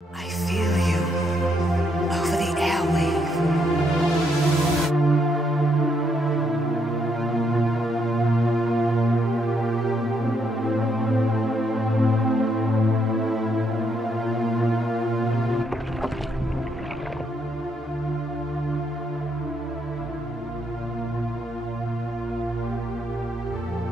I feel you over the airwave.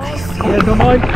I feel Yeah, don't mind. Yeah,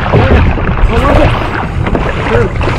I love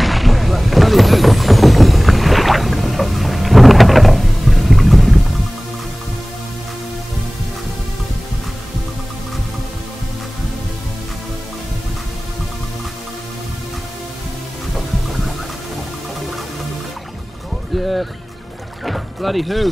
Bloody who?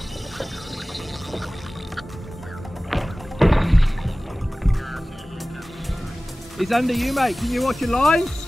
He's under you, mate. Can you watch your lines?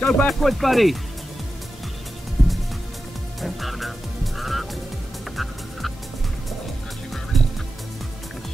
Go backwards, buddy.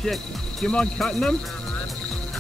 Shit. Do you mind cutting them?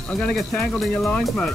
I'm going to get tangled in your lines, mate.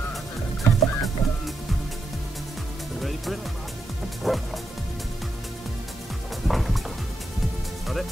You ready for it? Got it?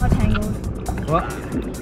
Not tangled. What?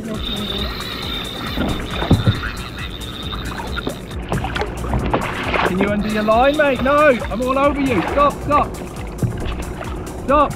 No tangled. Can you undo your line, mate? No! I'm all over you. Stop, stop. Stop.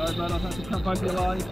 Sorry, bud, I'll have to cut both your lines.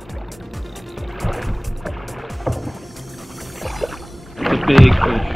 It's a big fish.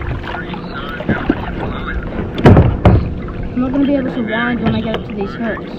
I'm not going to be able to wind when I get up to these hooks.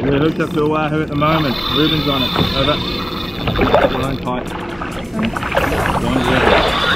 We're hooked up to a wahoo at the moment. Ruben's on it. Over. Line tight. Line.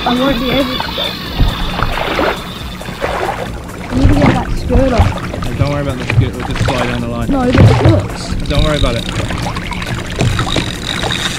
I won't be able I need to get that skirt off. Hey, Don't worry about the skirt, we'll just slide down the line. No, the hooks. Don't worry about it.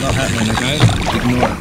Not happening, okay? Ignore it.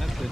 That's it.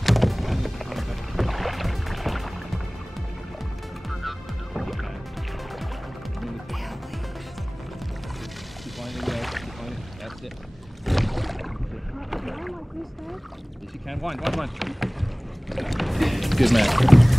Keep winding there, keep winding. That's it. Yes, you can. Wind, wind, wind. Good night.